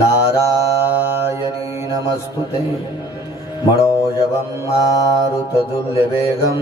नारायणी नमस्तु ते मनोजवं मारुततुल्यवेगं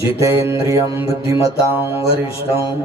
जितेन्द्रियं बुद्धिमतां वरिष्ठं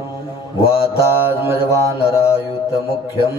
वातात्मजवानरायुतमुख्यं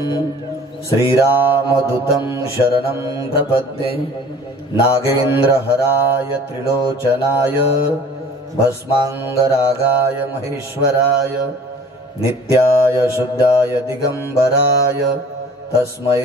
श्रीरामदूतं शरणं प्रपद्ये। नागेन्द्रहराय त्रिलोचनाय भस्माङ्गरागाय महेश्वराय नित्याय शुद्धाय दिगम्बराय तस्मै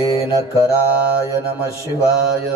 कराय नमः शिवाय।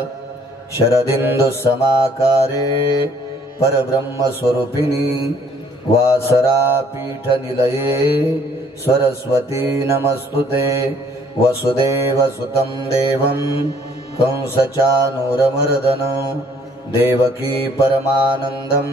शरदिन्दुसमाकारे परब्रह्मस्वरूपिणी वासरापीठनिलये सरस्वती नमस्तु ते वसुदेवसुतं देवं कंसचानूरमर्दन देवकी परमानन्दं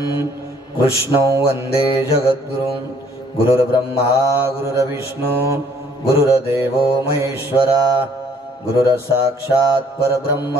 कृष्णौ वन्दे जगद्गुरुं गुरुर्ब्रह्मा गुरुर्विष्णु गुरुर्देवो महेश्वरा गुरुरसाक्षात् परब्रह्म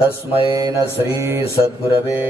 तस्मै न श्रीसद्गुरवे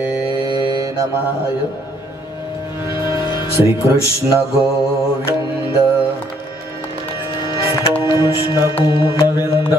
नमाय श्रीकृष्ण गोविन्द कृष्ण गोविंद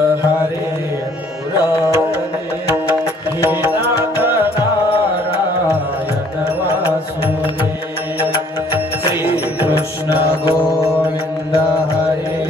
કૃષ્ણ ગોવિંદ હરે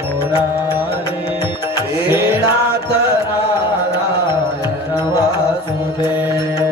મુરારી હે નાથ નારાયણ વાસુદેવ.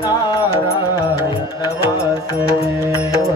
नारायण वासुदेव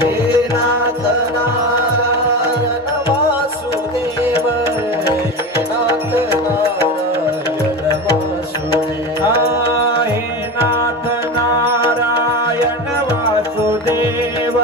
हे नाथ नारायण वासुदेव। हे नाथ नारायण वासुदेव आहे नाथ नारायण वासुदेव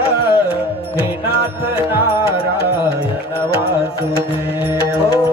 हे नाथ नारायण वासुदेव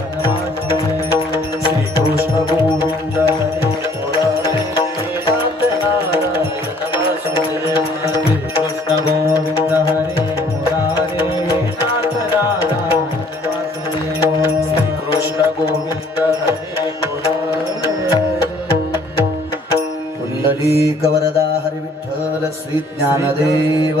पुंडलीकवरदा हरिविठ्ठल श्री ज्ञानदेव.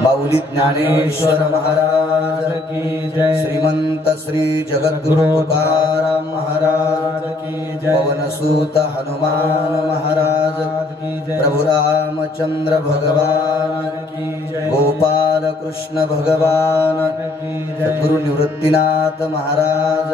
माऊली ज्ञानेश्वर महाराज. की जय। श्रीमंत श्री जगद्गुरु तुकाराम महाराज की जय। पवनसूत हनुमान महाराज की जय। प्रभु रामचंद्र भगवान की जय। गोपाल कृष्ण भगवान की जय। सद्गुरु निवृत्तीनाथ महाराज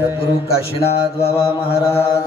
सद्गुरु काशीनाथ बाबा महाराज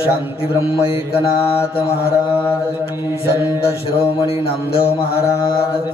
शांती ब्रह्म एकनाथ महाराज संत शिरोमणी नामदेव महाराज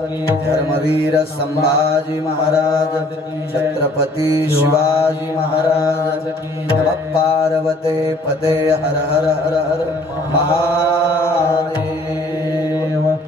धर्मवीर संभाजी महाराज छत्रपती शिवाजी महाराज। पार्वते पते हर हर हर हर महादेव।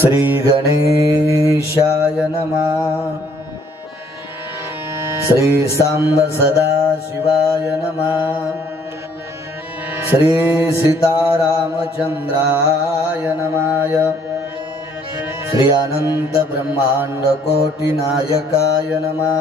श्री गणेशाय नमः। श्री सांब सदा शिवाय नमः। श्री सीतारामचंद्राय नमाय श्री श्रब्रह्माण्डकोटिनायकाय नमः।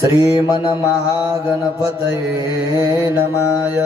श्रीमन्महागणपतये नमाय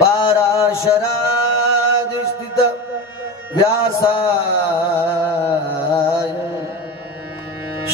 पाराशरादिष्टितव्यासाय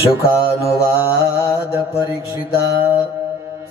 सुखानुवादपरीक्षिता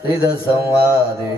श्रिदसंवादे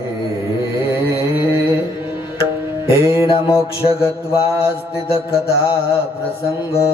एन मोक्षगत्वा स्तिथकथा प्रसङ्गलादिवसन्त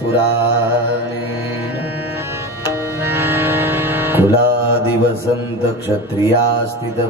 पुराणे।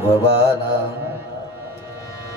भवान्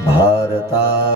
भारता